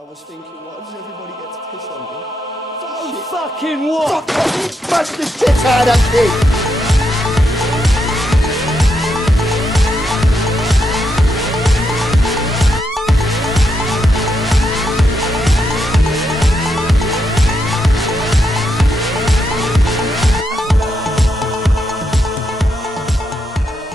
I was thinking, why does everybody get to piss on me? Oh, fucking what? Fuck! Smash the shit out of me!